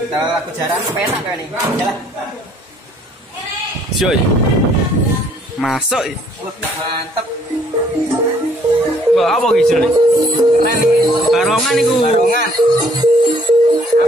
Kita lagu jarang penak kan nih. Jalan. Joy. Masuk. ih. Wah, mantep. Wah, apa gitu nih? Barongan iku. Barongan.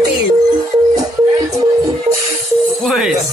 Api. Wes.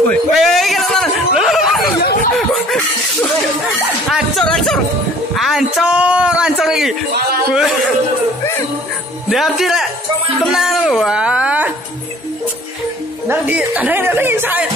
Woi, woi, Ancur, ancur. Ancur, ancur iki. Dadi rek. Tenang wah. Nang di, nang di, saya.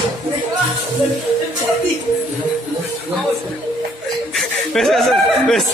Wes, wes, wes.